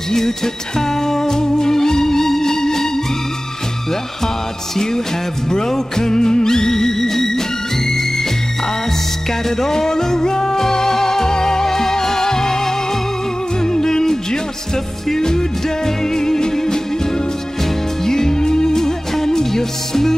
follows you to town. The hearts you have broken are scattered all around in just a few days. You and your smooth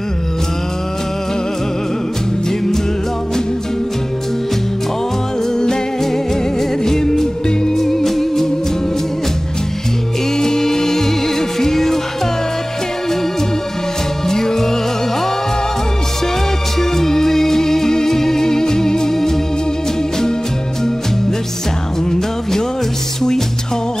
sound of your sweet talk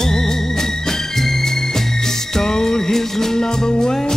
stole his love away.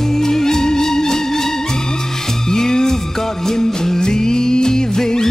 You've got him believing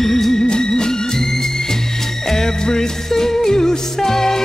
everything you say.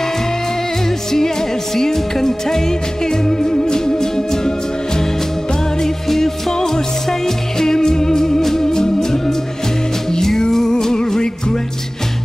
Yes, yes, you can take him.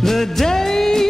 The day